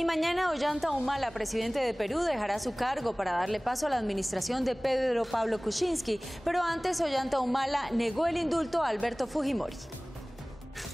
Y mañana Ollanta Humala, presidente de Perú, dejará su cargo para darle paso a la administración de Pedro Pablo Kuczynski. Pero antes Ollanta Humala negó el indulto a Alberto Fujimori.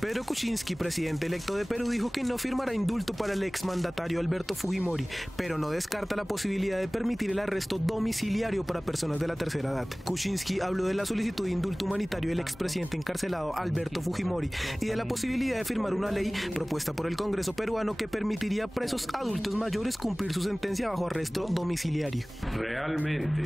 Pedro Kuczynski, presidente electo de Perú, dijo que no firmará indulto para el exmandatario Alberto Fujimori, pero no descarta la posibilidad de permitir el arresto domiciliario para personas de la tercera edad. Kuczynski habló de la solicitud de indulto humanitario del expresidente encarcelado Alberto Fujimori y de la posibilidad de firmar una ley propuesta por el Congreso peruano que permitiría a presos adultos mayores cumplir su sentencia bajo arresto domiciliario. Realmente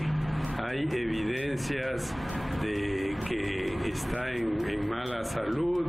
hay evidencias de que está en, en mala salud,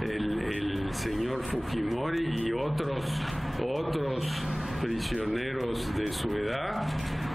el, señor Fujimori y otros, otros prisioneros de su edad,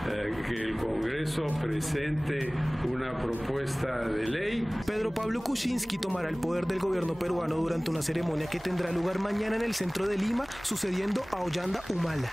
eh, que el Congreso presente una propuesta de ley. Pedro Pablo Kuczynski tomará el poder del gobierno peruano durante una ceremonia que tendrá lugar mañana en el centro de Lima, sucediendo a Ollanda Humala.